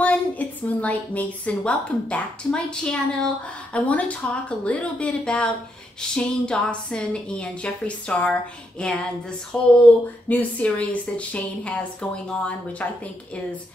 everyone, it's Moonlight Mason. Welcome back to my channel. I want to talk a little bit about Shane Dawson and Jeffree Star and this whole new series that Shane has going on, which I think is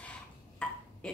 uh,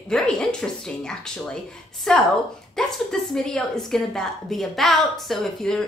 very interesting actually. So that's what this video is going to be about. So if you're,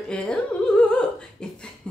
if,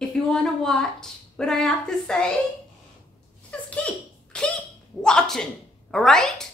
if you want to watch what I have to say, watching, all right?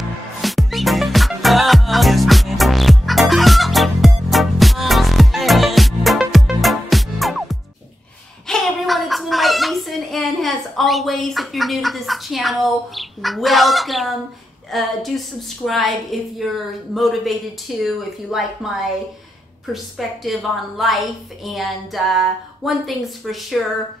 Hey everyone, it's Moonlight Mason, and as always, if you're new to this channel, welcome. Uh, do subscribe if you're motivated to, if you like my perspective on life. And uh, one thing's for sure,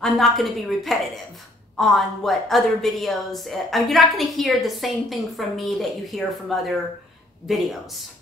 I'm not going to be repetitive on what other videos, uh, you're not going to hear the same thing from me that you hear from other videos,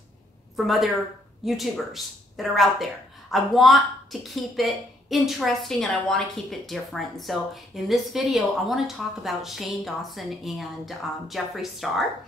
from other YouTubers that are out there. I want to keep it interesting and I want to keep it different. And so in this video, I want to talk about Shane Dawson and um, Jeffree Star.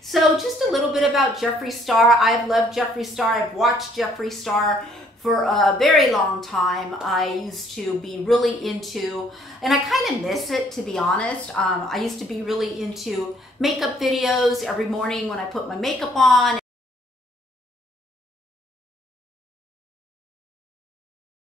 So just a little bit about Jeffree Star. I've loved Jeffree Star. I've watched Jeffree Star for a very long time. I used to be really into, and I kind of miss it to be honest. Um, I used to be really into makeup videos every morning when I put my makeup on.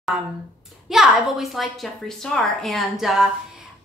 Um, yeah, I've always liked Jeffree Star and uh,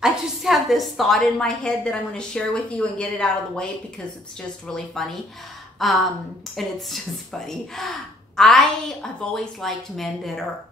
I just have this thought in my head that I'm going to share with you and get it out of the way because it's just really funny. Um, and it's just funny. I have always liked men that are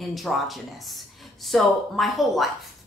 androgynous. So my whole life,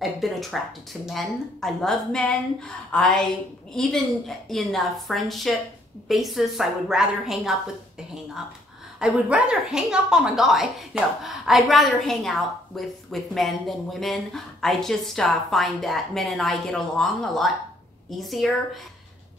I've been attracted to men. I love men. I even in a friendship basis, I would rather hang up with hang up. I would rather hang up on a guy. No, I'd rather hang out with with men than women. I just uh, find that men and I get along a lot easier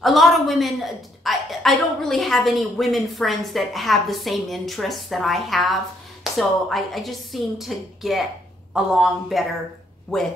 a lot of women, I, I don't really have any women friends that have the same interests that I have. So I, I just seem to get along better with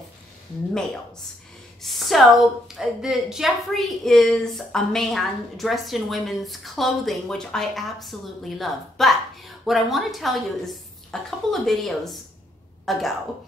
males. So uh, the Jeffree is a man dressed in women's clothing, which I absolutely love. But what I want to tell you is a couple of videos ago,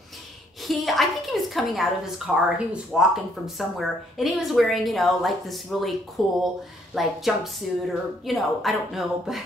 he i think he was coming out of his car. He was walking from somewhere and he was wearing you know like this really cool like jumpsuit or you know i don't know but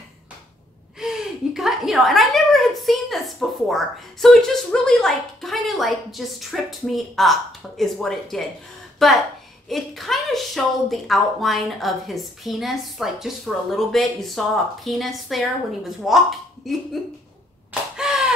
you got you know and i never had seen this before. So it just really like kind of like just tripped me up is what it did. But it kind of showed the outline of his penis like just for a little bit. You saw a penis there when he was walking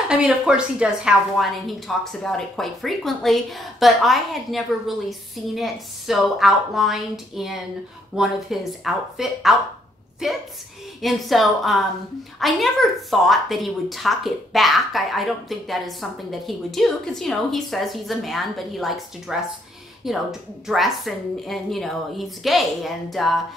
I mean, of course, he does have one and he talks about it quite frequently, but I had never really seen it so outlined in one of his outfit outfits. And so um, I never thought that he would tuck it back. I, I don't think that is something that he would do because, you know, he says he's a man, but he likes to dress you know, dress and, and you know, he's gay. And uh,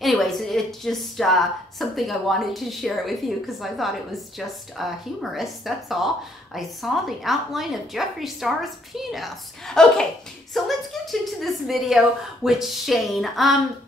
anyways, it's just uh, something I wanted to share with you because I thought it was just uh, humorous. That's all. I saw the outline of Jeffree Star's penis. Okay, so let's get into this video with Shane. Um,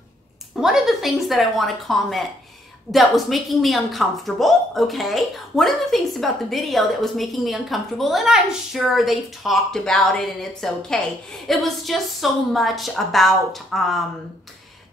one of the things that I want to comment that was making me uncomfortable, okay? One of the things about the video that was making me uncomfortable, and I'm sure they've talked about it and it's okay, it was just so much about um,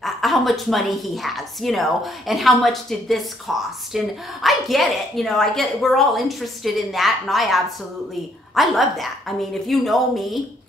how much money he has, you know, and how much did this cost. And I get it, you know, I get it. we're all interested in that, and I absolutely, I love that. I mean, if you know me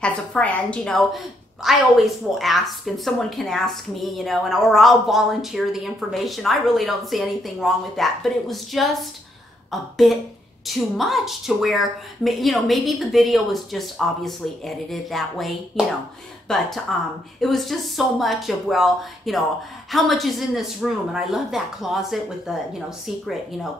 as a friend, you know, I always will ask and someone can ask me, you know, and or I'll volunteer the information. I really don't see anything wrong with that. But it was just a bit too much to where you know maybe the video was just obviously edited that way you know but um it was just so much of well you know how much is in this room and i love that closet with the you know secret you know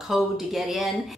code to get in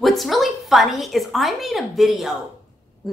what's really funny is i made a video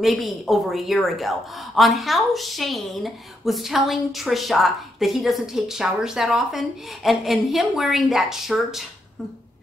maybe over a year ago on how Shane was telling Trisha that he doesn't take showers that often and and him wearing that shirt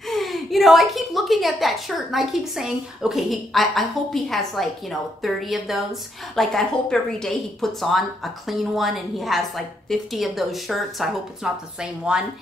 you know, I keep looking at that shirt and I keep saying, okay, he, I, I hope he has like, you know, 30 of those. Like, I hope every day he puts on a clean one and he has like 50 of those shirts. I hope it's not the same one.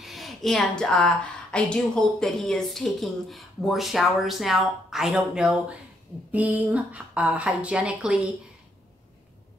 And uh, I do hope that he is taking more showers now. I don't know. Being uh, hygienically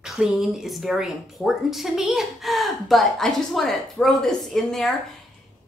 clean is very important to me, but I just want to throw this in there.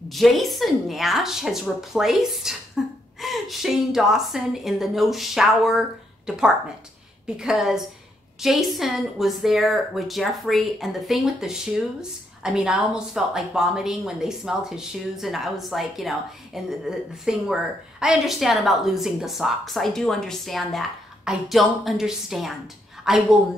Jason Nash has replaced Shane Dawson in the no shower department because Jason was there with Jeffree and the thing with the shoes, I mean, I almost felt like vomiting when they smelled his shoes. And I was like, you know, and the, the, thing where I understand about losing the socks. I do understand that. I don't understand. I will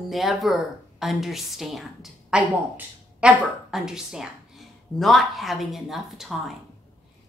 never understand. I won't ever understand not having enough time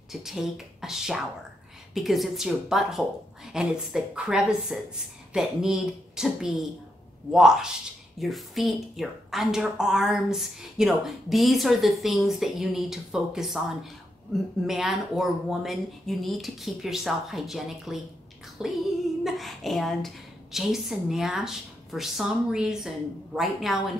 to take a shower because it's your butthole and it's the crevices that need to be washed. Your feet, your underarms, you know, these are the things that you need to focus on. Man or woman, you need to keep yourself hygienically clean. And Jason Nash for some reason right now in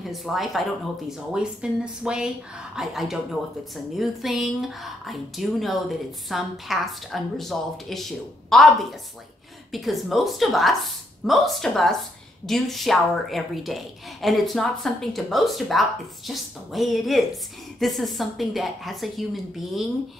his life, I don't know if he's always been this way. I, I, don't know if it's a new thing. I do know that it's some past unresolved issue, obviously, because most of us, most of us do shower every day. And it's not something to boast about, it's just the way it is. This is something that, as a human being,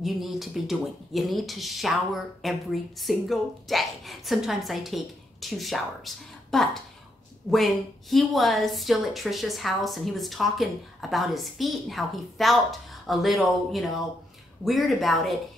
you need to be doing. You need to shower every single day. Sometimes I take two showers. But when he was still at Trisha's house and he was talking about his feet and how he felt a little, you know, weird about it,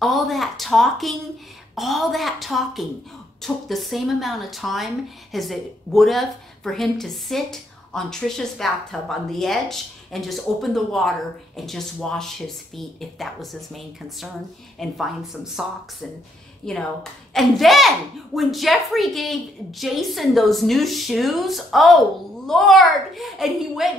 all that talking, all that talking took the same amount of time as it would have for him to sit on Trisha's bathtub on the edge and just open the water and just wash his feet if that was his main concern and find some socks and you know. And then when Jeffree gave Jason those new shoes, oh Lord, and he went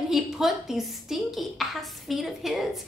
and he put these stinky ass feet of his.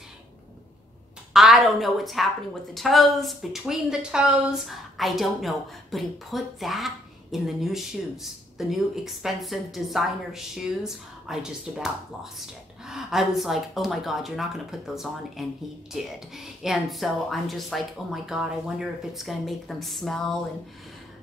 I don't know what's happening with the toes, between the toes. I don't know. But he put that in the new shoes, the new expensive designer shoes. I just about lost it. I was like, oh my God, you're not going to put those on. And he did. And so I'm just like, oh my God, I wonder if it's going to make them smell. And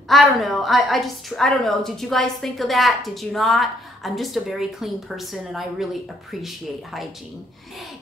I don't know. I, I just, I don't know. Did you guys think of that? Did you not? I'm just a very clean person and I really appreciate hygiene.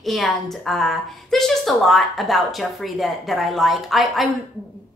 And uh, there's just a lot about Jeffree that, that I like. I, I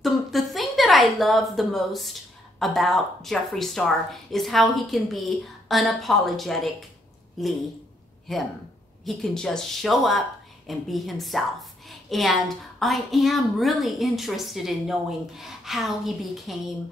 the, the thing that I love the most about Jeffree Star is how he can be unapologetically him. He can just show up and be himself. And I am really interested in knowing how he became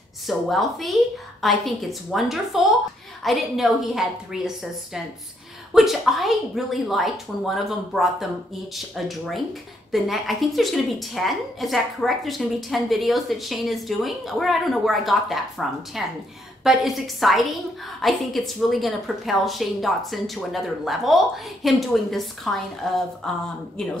so wealthy. I think it's wonderful. I didn't know he had three assistants, which I really liked when one of them brought them each a drink. The next, I think there's going to be 10. Is that correct? There's going to be 10 videos that Shane is doing. Where I don't know where I got that from, 10 but it's exciting. I think it's really going to propel Shane Dawson to another level. Him doing this kind of, um, you know,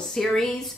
series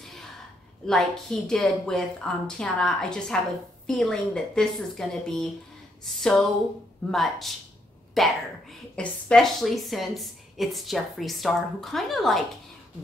like he did with um, Tana. I just have a feeling that this is going to be so much better, especially since it's Jeffree Star who kind of like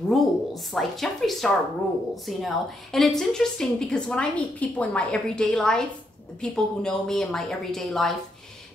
rules like Jeffree Star rules you know and it's interesting because when I meet people in my everyday life the people who know me in my everyday life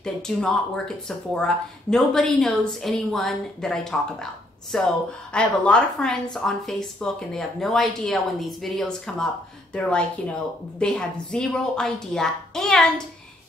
that do not work at Sephora. Nobody knows anyone that I talk about. So I have a lot of friends on Facebook and they have no idea when these videos come up. They're like, you know, they have zero idea and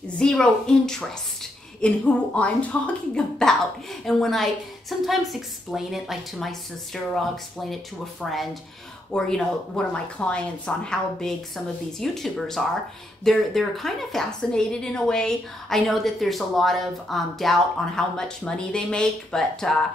zero interest in who I'm talking about. And when I sometimes explain it like to my sister or I'll explain it to a friend or you know one of my clients on how big some of these YouTubers are, they're they're kind of fascinated in a way. I know that there's a lot of um, doubt on how much money they make, but uh,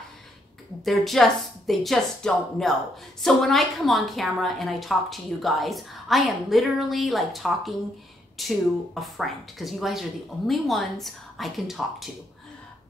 they're just they just don't know. So when I come on camera and I talk to you guys, I am literally like talking to a friend because you guys are the only ones I can talk to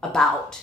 about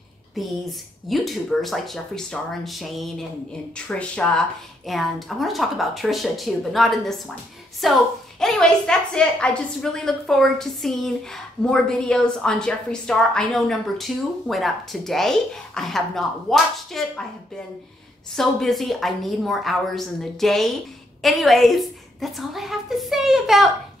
these YouTubers like Jeffree Star and Shane and, and Trisha. And I want to talk about Trisha too, but not in this one. So anyways, that's it. I just really look forward to seeing more videos on Jeffree Star. I know number two went up today. I have not watched it. I have been so busy. I need more hours in the day. Anyways, that's all I have to say about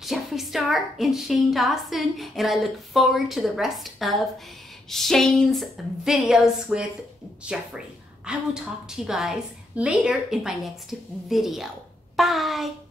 Jeffree Star and Shane Dawson. And I look forward to the rest of Shane's videos with Jeffree. I will talk to you guys later in my next video. Bye.